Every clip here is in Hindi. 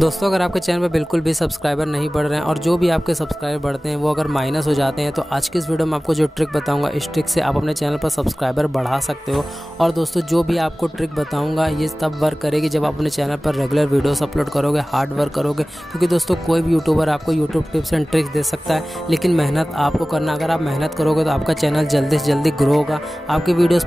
दोस्तों, अगर आपके चैनल पर बिल्कुल भी सब्सक्राइबर नहीं बढ़ रहे हैं और जो भी आपके सब्सक्राइबर बढ़ते हैं, वो अगर माइनस हो जाते हैं तो आज की इस वीडियो में आपको जो ट्रिक बताऊँगा, इस ट्रिक से आप अपने चैनल पर सब्सक्राइबर बढ़ा सकते हो। और दोस्तों, जो भी आपको ट्रिक बताऊँगा, ये तब वर्क करेगी जब आप अपने चैनल पर रेगुलर वीडियोस अपलोड करोगे, हार्ड वर्क करोगे, क्योंकि दोस्तों, कोई भी यूट्यूबर आपको यूट्यूब टिप्स एंड ट्रिक्स दे सकता है, लेकिन मेहनत आपको करना, अगर आप मेहनत करोगे तो आपका चैनल जल्दी से जल्दी ग्रो होगा, आपके वीडियोज़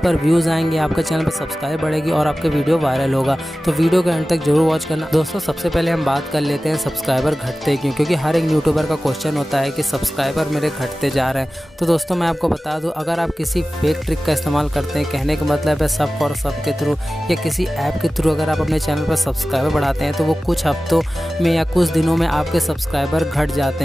पर व्यूज़ आएँगे, आपके चैनल पर सब्सक्राइब बढ़ेगी और आपके वीडियो वायरल होगा। तो वीडियो के अंत तक ज़रूर वॉच करना। दोस्तों, सबसे पहले हम बात कर लेते हैं सब्सक्राइबर घटते क्यों? क्योंकि हर एक यूट्यूबर का क्वेश्चन होता है कि सब्सक्राइबर मेरे घटते जा रहे हैं। तो दोस्तों, मैं आपको बता दूँ, अगर आप किसी फेक ट्रिक का इस्तेमाल करते हैं, कहने का मतलब है सब और सब के थ्रू या किसी ऐप के थ्रू अगर आप अपने चैनल पर सब्सक्राइबर बढ़ाते हैं तो वो कुछ हफ्तों में या कुछ दिनों में आपके सब्सक्राइबर घट जाते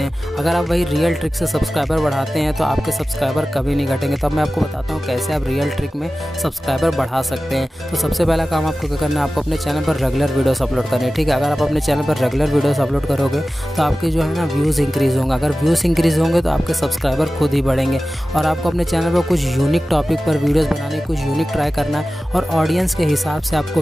हैं। अगर आप वही रियल ट्रिक से सब्सक्राइबर बढ़ाते हैं तो आपके सब्सक्राइबर कभी नहीं घटेंगे। तो अब मैं आपको बताता हूँ कैसे आप रियल ट्रिक में सब्सक्राइबर बढ़ा सकते हैं। तो सबसे पहला काम आपको क्या करना है? आपको अपने चैनल पर रेगुलर वीडियोस अपलोड करने ठीक है? अगर आप अपने चैनल पर रेगुलर वीडियोस अपलोड करोगे तो आपके जो है ना व्यूज़ इंक्रीज़ होंगे। अगर व्यूज़ इंक्रीज़ होंगे तो आपके सब्सक्राइबर खुद ही बढ़ेंगे। और आपको अपने चैनल पर कुछ यूनिक टॉपिक पर वीडियोज़ बनाने, कुछ यूनिक ट्राई करना है, और ऑडियंस के हिसाब से आपको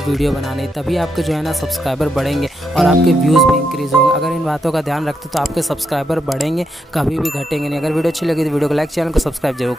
वीडियो बनानी तभी आपके जो है ना सब्सक्राइबर बढ़ेंगे और आपके व्यूज़ भी इंक्रीज़ होंगे। अगर इन बातों का ध्यान रखते तो आपके सब्सक्राइबर बढ़ेंगे, कभी भी घटेंगे नहीं। अगर वीडियो अच्छी लगी तो वीडियो को लाइक चैनल को सब्सक्राइब ज़रूर